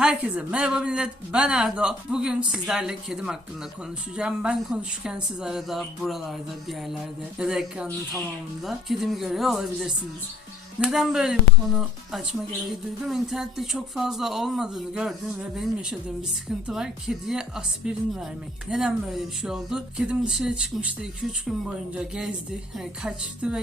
Herkese merhaba millet ben Erdo. Bugün sizlerle kedim hakkında konuşacağım. Ben konuşurken siz arada buralarda bir yerlerde ya da ekranın tamamında kedimi görüyor olabilirsiniz. Neden böyle bir konu açma gereği duydum? İnternette çok fazla olmadığını gördüm ve benim yaşadığım bir sıkıntı var. Kediye aspirin vermek. Neden böyle bir şey oldu? Kedim dışarı çıkmıştı 2-3 gün boyunca gezdi. Hani kaçtı ve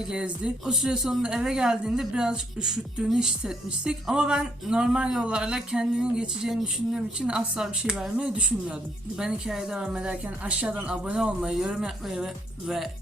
gezdi. O süre sonunda eve geldiğinde birazcık üşüttüğünü hissetmiştik. Ama ben normal yollarla kendinin geçeceğini düşündüğüm için asla bir şey vermeyi düşünmüyordum. Ben hikayeye devam ederken aşağıdan abone olmayı, yorum yapmayı ve, ve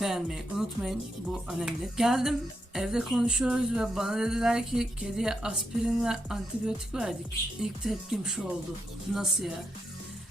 beğenmeyi unutmayın. Bu önemli. Geldim evde konuşuyoruz ve bana dediler ki kediye aspirin ve antibiyotik verdik. İlk tepkim şu oldu. Nasıl ya?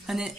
Hani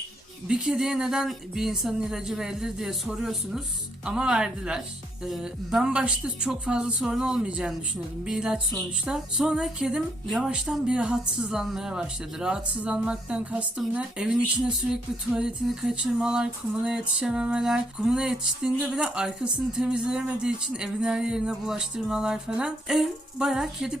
bir kediye neden bir insanın ilacı verilir diye soruyorsunuz ama verdiler. Ee, ben başta çok fazla sorun olmayacağını düşünüyordum. Bir ilaç sonuçta. Sonra kedim yavaştan bir rahatsızlanmaya başladı. Rahatsızlanmaktan kastım ne? Evin içine sürekli tuvaletini kaçırmalar, kumuna yetişememeler. Kumuna yetiştiğinde bile arkasını temizleyemediği için evin her yerine bulaştırmalar falan. Ev bayağı kedi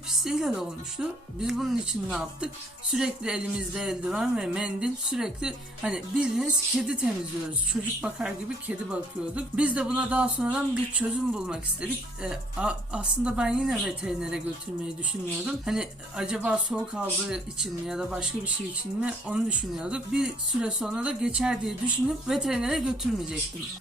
pisliğiyle dolmuştu. Biz bunun için ne yaptık? Sürekli elimizde eldiven ve mendil sürekli hani bildiğiniz kedi temizliyoruz. Çocuk bakar gibi kedi bakıyorduk. Biz de buna daha sonradan bir çözüm bulmak istedik. Ee, a- aslında ben yine veterinere götürmeyi düşünmüyordum. Hani acaba soğuk aldığı için mi ya da başka bir şey için mi onu düşünüyorduk. Bir süre sonra da geçer diye düşünüp veterinere götürmeyecektim.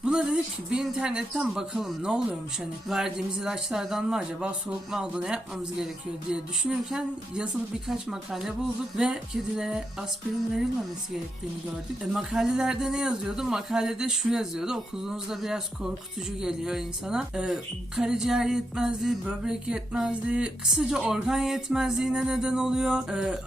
Buna dedik ki bir internetten bakalım ne oluyormuş hani verdiğimiz ilaçlardan mı acaba soğuk mu aldı ne yapmamız gerekiyor diye düşünürken yazılı birkaç makale bulduk ve kedilere aspirin verilmemesi gerektiğini gördük. E, makalelerde ne yazıyordu? Makalede şu yazıyordu. Okuduğunuzda biraz korkutucu geliyor insana. E, karaciğer yetmezliği, böbrek yetmezliği, kısaca organ yetmezliğine neden oluyor. E,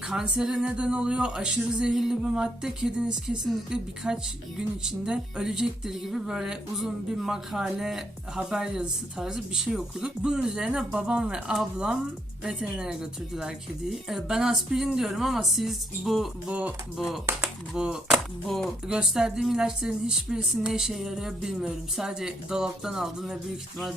kansere neden oluyor. Aşırı zehirli bir madde. Kediniz kesinlikle birkaç gün içinde ölecektir gibi böyle uzun bir makale, haber yazısı tarzı bir şey okuduk. Bunun üzerine babam ve ablam veterinere götürdüler kediyi. E, ben aspirin diyorum ama siz bu bu bu bu bu gösterdiğim ilaçların hiçbirisi ne işe yarıyor bilmiyorum. Sadece dolaptan aldım ve büyük ihtimal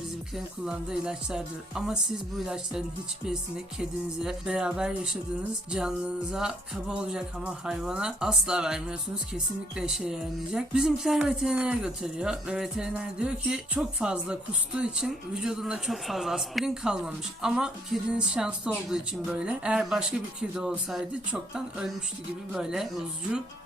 bizimkilerin kullandığı ilaçlardır. Ama siz bu ilaçların hiçbirisini kedinize beraber yaşadığınız canlınıza kaba olacak ama hayvana asla vermiyorsunuz. Kesinlikle işe yaramayacak. Bizimkiler veterinere götürüyor ve veteriner diyor ki çok fazla kustuğu için vücudunda çok fazla aspirin kalmamış. Ama kediniz şanslı olduğu için böyle. Eğer başka bir kedi olsaydı çoktan ölmüştü gibi böyle bozucu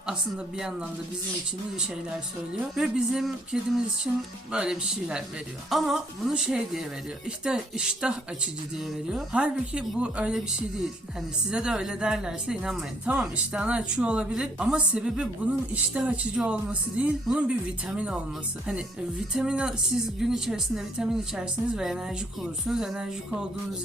aslında bir yandan da bizim için iyi şeyler söylüyor ve bizim kedimiz için böyle bir şeyler veriyor. Ama bunu şey diye veriyor. İşte iştah açıcı diye veriyor. Halbuki bu öyle bir şey değil. Hani size de öyle derlerse inanmayın. Tamam iştahını açıyor olabilir ama sebebi bunun iştah açıcı olması değil. Bunun bir vitamin olması. Hani vitamin siz gün içerisinde vitamin içersiniz ve enerjik olursunuz. Enerjik olduğunuz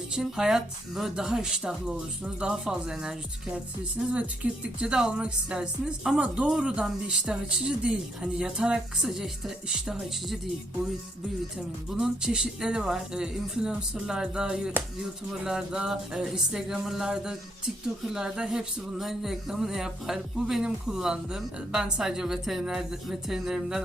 için hayat böyle daha iştahlı olursunuz. Daha fazla enerji tüketirsiniz ve tükettikçe de almak istersiniz. Ama doğrudan bir iştah açıcı değil. Hani yatarak kısaca işte iştah açıcı değil. Bu, bu vitamin. Bunun çeşitleri var. Ee, influencerlarda, yu- youtuberlarda, e, instagramerlarda, tiktokerlarda hepsi bunların reklamını yapar. Bu benim kullandığım. Ben sadece veteriner veterinerimden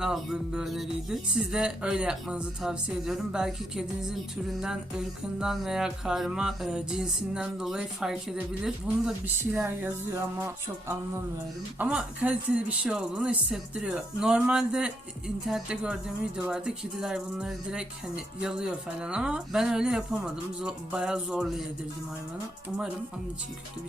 aldığım bir öneriydi. Siz de öyle yapmanızı tavsiye ediyorum. Belki kedinizin türünden, ırkından veya karma e, cinsinden dolayı fark edebilir. Bunda bir şeyler yazıyor ama çok anlamıyorum. Ama kaliteli bir şey olduğunu hissettiriyor. Normalde internette gördüğüm videolarda kediler bunları direkt hani yalıyor falan ama ben öyle yapamadım. Zo- bayağı zorla yedirdim hayvana. Umarım onun için kötü bir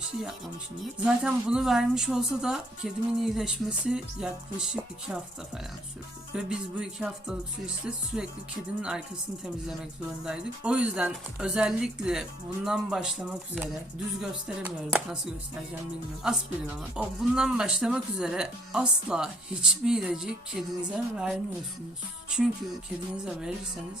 şey yapmamışımdır. Zaten bunu vermiş olsa da kedimin iyileşmesi yaklaşık iki hafta falan sürdü. Ve biz bu iki haftalık süreçte sürekli kedinin arkasını temizlemek zorundaydık. O yüzden özellikle bundan başlamak üzere düz gösteremiyorum. Nasıl göstereceğim bilmiyorum. Aspirin ama. O bundan başlamak üzere asla hiçbir ilacı kedinize vermiyorsunuz. Çünkü kedinize verirseniz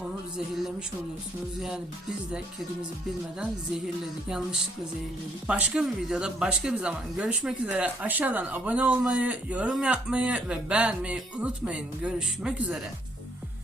onu zehirlemiş oluyorsunuz. Yani biz de kedimizi bilmeden zehirledik. Yanlışlıkla zehirledik. Başka bir videoda başka bir zaman görüşmek üzere. Aşağıdan abone olmayı, yorum yapmayı ve beğenmeyi unutmayın. Görüşmek üzere.